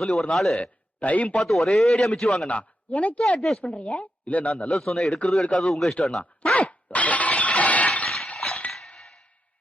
சொல்லி ஒரு நாள் டைம் பார்த்து ஒரேடியா மிச்சுவாங்கண்ணா எனக்கே அட்வைஸ் பண்றிய இல்ல நான் நல்லது சொன்னேன் எடுக்கிறது எடுக்காது உங்க இஷ்டம்ண்ணா.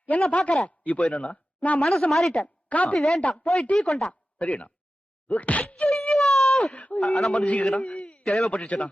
என்ன பாக்குற? இப்போ என்னண்ணா? நான் மனசு மாறிட்டேன். காப்பி வேண்டாம். போய் டீ கொண்டா. தேவைப்பட்டுச்சேண்ணா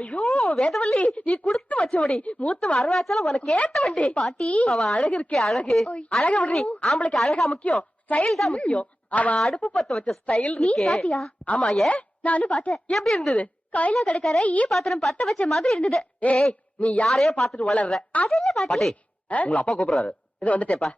ஐயோ வேதவல்லி நீ குடுத்து வச்சவடி மூத்த அருணாச்சலம் உனக்கு ஏத்த வண்டி. பாட்டி. அவ அழகு இருக்கே அழகு. அழக விடுறி. ஆம்பளைக்கு அழகா முக்கியம். ஸ்டைல் தான் முக்கியம். அவன் அடுப்பு பத்த வச்ச ஸ்டைல் நீ இருக்கே. பாத்தியா? ஆமா ஏ? நானும் பார்த்தேன். எப்படி இருந்தது? கைலா கடைக்கார ஈ பாத்திரம் பத்த வச்ச மாதிரி இருந்தது. ஏய் நீ யாரையோ பாத்துட்டு வளர்ற. அதெல்லாம் பாட்டி? பாட்டி உங்களை அப்பா கூப்பிடுறாரு. இது வந்துட்டேப்பா.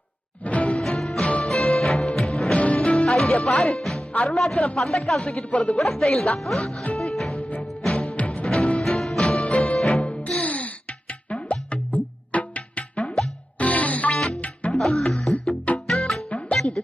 அங்க பாரு. அருணாச்சலம் பந்தக்கால் தூக்கிட்டு போறது கூட ஸ்டைல் தான்.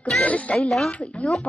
பேரு ஸ்டைலா ஐயோ